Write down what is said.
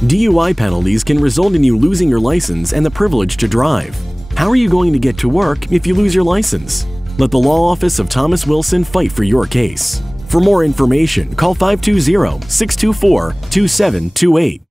DUI penalties can result in you losing your license and the privilege to drive. How are you going to get to work if you lose your license? Let the law office of Thomas Wilson fight for your case. For more information, call 520 624 2728.